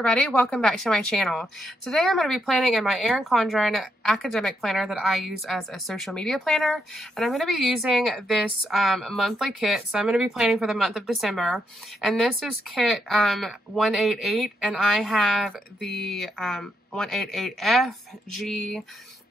everybody, welcome back to my channel. Today I'm going to be planning in my Erin Condren academic planner that I use as a social media planner and I'm going to be using this um, monthly kit so I'm going to be planning for the month of December and this is kit um, 188 and I have the um, 188F, G,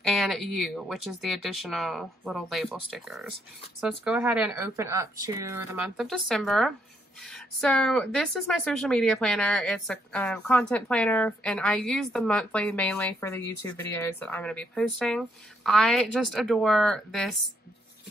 and U, which is the additional little label stickers. So let's go ahead and open up to the month of December. So this is my social media planner. It's a content planner and I use the monthly mainly for the YouTube videos that I'm going to be posting. I just adore this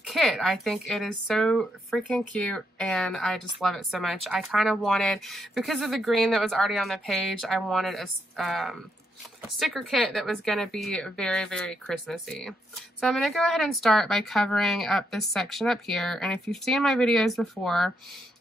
kit. I think it is so freaking cute and I just love it so much. I kind of wanted, because of the green that was already on the page, I wanted a um, sticker kit that was going to be very, very Christmassy. So I'm going to go ahead and start by covering up this section up here. And if you've seen my videos before,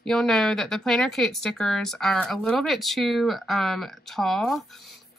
you'll know that the planner kit stickers are a little bit too um, tall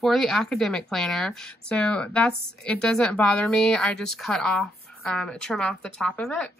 for the academic planner. So that's, it doesn't bother me. I just cut off, um, trim off the top of it.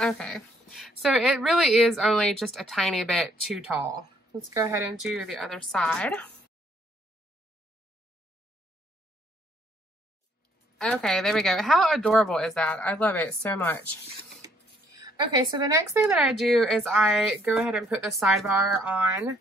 Okay, so it really is only just a tiny bit too tall. Let's go ahead and do the other side. Okay, there we go. How adorable is that? I love it so much. Okay, so the next thing that I do is I go ahead and put the sidebar on.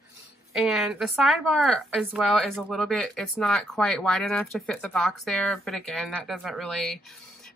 And the sidebar as well is a little bit, it's not quite wide enough to fit the box there. But again, that doesn't really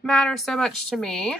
matter so much to me.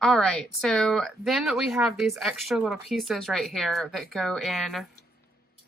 All right, so then we have these extra little pieces right here that go in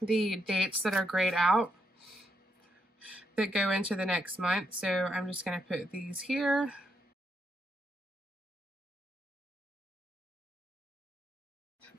the dates that are grayed out that go into the next month. So I'm just going to put these here.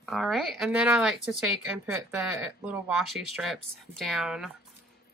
All right, and then I like to take and put the little washi strips down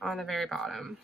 on the very bottom.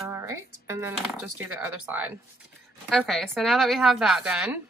All right, and then just do the other side. Okay, so now that we have that done,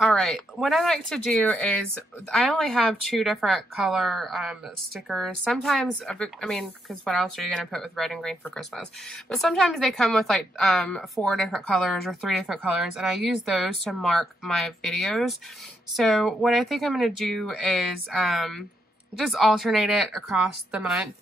all right, what I like to do is I only have two different color um, stickers. Sometimes, I mean, because what else are you going to put with red and green for Christmas? But sometimes they come with like um, four different colors or three different colors, and I use those to mark my videos. So what I think I'm going to do is um, just alternate it across the month.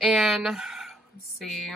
And let's see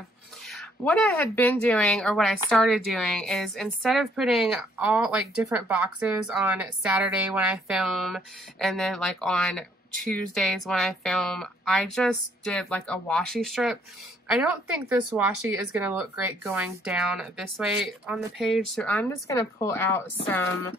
what I had been doing or what I started doing is instead of putting all like different boxes on Saturday when I film and then like on Tuesdays when I film, I just did like a washi strip. I don't think this washi is going to look great going down this way on the page, so I'm just going to pull out some,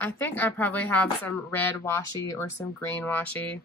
I think I probably have some red washi or some green washi.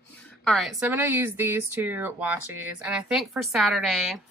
Alright, so I'm going to use these two washies, and I think for Saturday,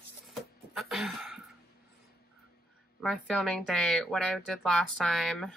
my filming day, what I did last time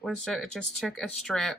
was just took a strip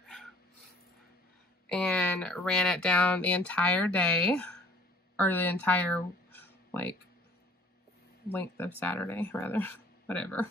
and ran it down the entire day or the entire like length of Saturday rather whatever.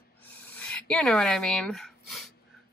You know what I mean.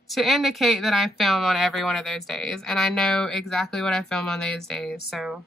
To indicate that I film on every one of those days and I know exactly what I film on those days so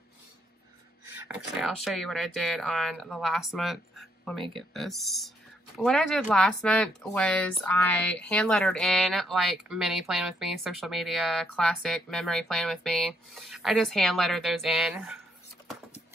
actually I'll show you what I did on the last month let me get this what I did last month was I hand lettered in like mini plan with me, social media, classic, memory plan with me. I just hand lettered those in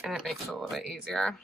and it makes it a little bit easier.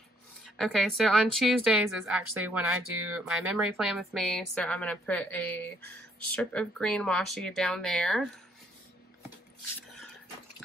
Okay, so on Tuesdays is actually when I do my memory plan with me. So I'm going to put a strip of green washi down there.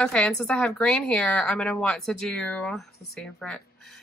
Okay, and since I have green here, I'm going to want to do, let's see, Brett,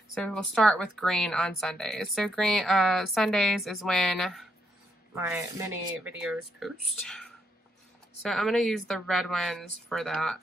so we'll start with green on Sundays. So green uh, Sundays is when my mini videos post. So I'm going to use the red ones for that.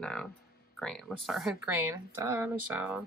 No, green. We'll start with green. Duh, Michelle.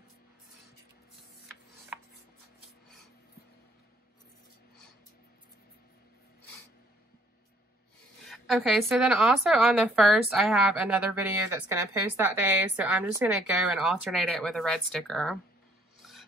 Okay, so then also on the first, I have another video that's going to post that day. So I'm just going to go and alternate it with a red sticker.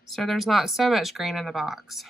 So there's not so much green in the box.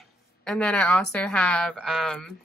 And then I also have, um,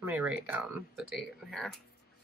let me write down the date in here.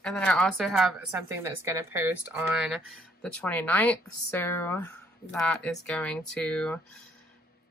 And then I also have something that's going to post on the 29th. So that is going to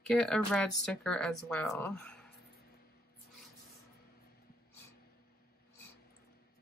get a red sticker as well.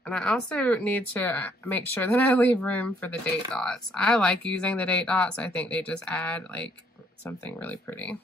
And I also need to uh, make sure that I leave room for the date dots. I like using the date dots. I think they just add like something really pretty.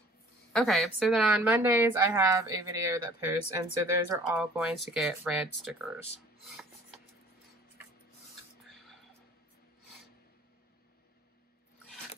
Okay, so then on Mondays I have a video that posts and so those are all going to get red stickers.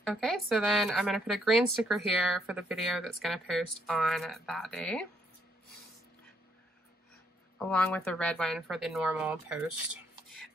Okay, so then I'm going to put a green sticker here for the video that's going to post on that day. Along with the red one for the normal post.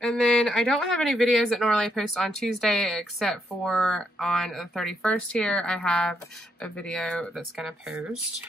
And then I don't have any videos that normally post on Tuesday except for on the 31st here I have a video that's going to post.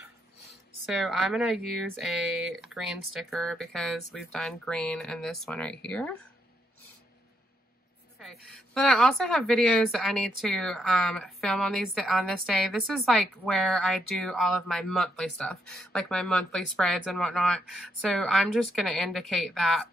So I'm going to use a green sticker because we've done green in this one right here. Then I also have videos that I need to um, film on these on this day. This is like where I do all of my monthly stuff, like my monthly spreads and whatnot. So I'm just going to indicate that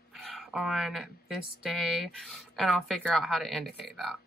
on this day, and I'll figure out how to indicate that.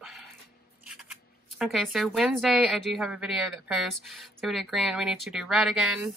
Okay, so Wednesday, I do have a video that posts. So we did green, we need to do red again.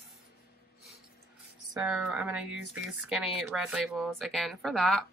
So I'm going to use these skinny red labels again for that.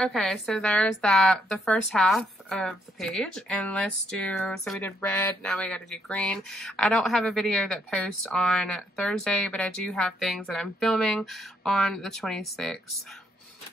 Okay, so there's that, the first half of the page. And let's do, so we did red, now we got to do green. I don't have a video that posts on Thursday, but I do have things that I'm filming on the 26th.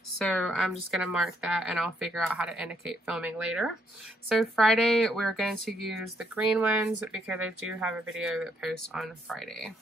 So I'm just going to mark that and I'll figure out how to indicate filming later. So Friday, we're going to use the green ones because I do have a video that posts on Friday.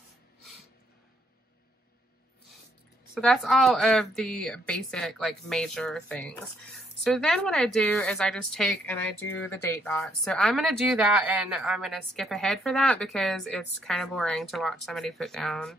So that's all of the basic, like, major things. So then what I do is I just take and I do the date dot. So I'm going to do that and I'm going to skip ahead for that because it's kind of boring to watch somebody put down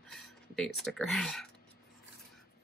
date stickers.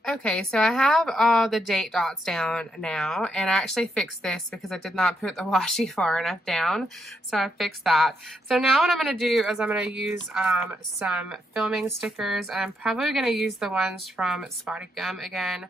Okay, so I have all the date dots down now, and I actually fixed this because I did not put the washi far enough down, so I fixed that. So now what I'm going to do is I'm going to use um, some filming stickers, and I'm probably going to use the ones from Spotted Gum again,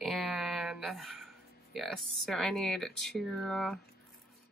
and yes, so I need two, I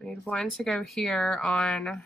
need one to go here on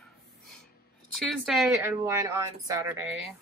Tuesday and one on Saturday.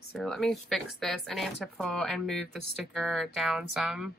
So let me fix this. I need to pull and move the sticker down some.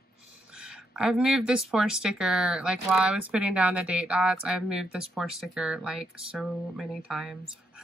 I've moved this poor sticker, like while I was putting down the date dots, I've moved this poor sticker like so many times.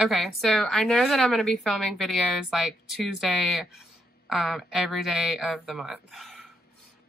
okay, so I know that I'm going to be filming videos like Tuesday um, every day of the month.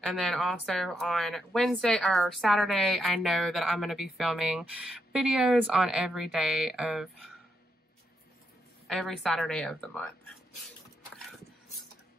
And then also on Wednesday or Saturday, I know that I'm going to be filming videos on every day of every Saturday of the month.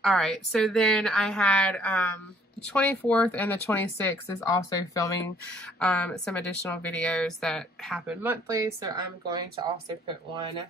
All right, so then I had um, the 24th and the 26th is also filming um, some additional videos that happen monthly. So I'm going to also put one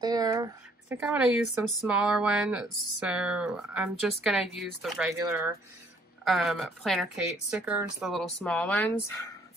there. I think I'm going to use some smaller ones. So I'm just going to use the regular um, Planner Kate stickers, the little small ones,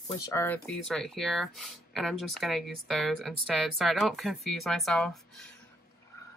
which are these right here and I'm just going to use those instead so I don't confuse myself.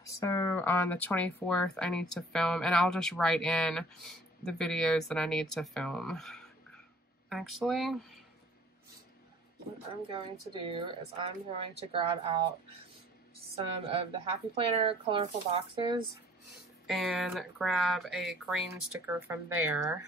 So on the 24th, I need to film, and I'll just write in the videos that I need to film. Actually, what I'm going to do is I'm going to grab out some of the Happy Planner colorful boxes and grab a green sticker from there.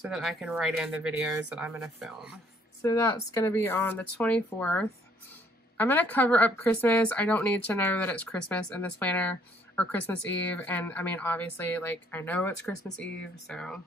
so that I can write in the videos that I'm going to film. So that's going to be on the 24th. I'm going to cover up Christmas. I don't need to know that it's Christmas in this planner or Christmas Eve. And I mean, obviously, like, I know it's Christmas Eve, so.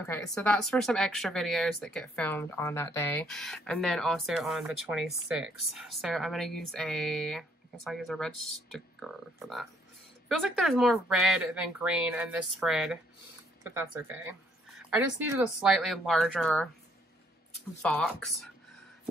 Okay, so that's for some extra videos that get filmed on that day. And then also on the 26th. So I'm going to use a, I guess I'll use a red sticker for that. Feels like there's more red than green in this spread but that's okay. I just needed a slightly larger box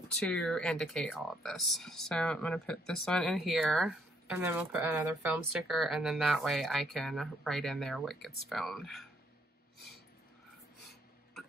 to indicate all of this. So I'm going to put this one in here and then we'll put another film sticker and then that way I can write in there what gets filmed.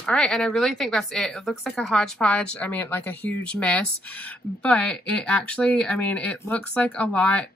all right, and I really think that's it. It looks like a hodgepodge, I mean, like a huge mess, but it actually, I mean, it looks like a lot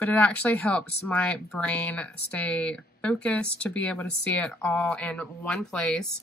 but it actually helps my brain stay focused to be able to see it all in one place.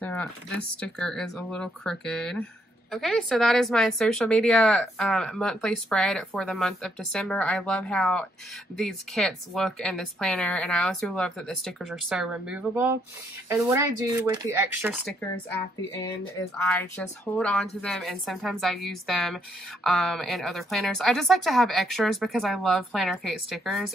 So this sticker is a little crooked. Okay, so that is my social media um, monthly spread for the month of December. I love how these kits look in this planner, and I also love that the stickers are so removable. And what I do with the extra stickers at the end is I just hold on to them, and sometimes I use them um, in other planners. I just like to have extras because I love Planner Kate stickers,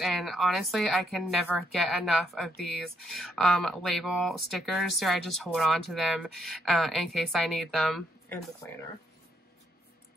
and honestly, I can never get enough of these um, label stickers, so I just hold on to them uh, in case I need them in the planner.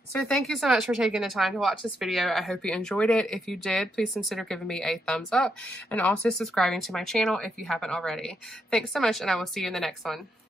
So thank you so much for taking the time to watch this video. I hope you enjoyed it. If you did, please consider giving me a thumbs up and also subscribing to my channel if you haven't already. Thanks so much and I will see you in the next one.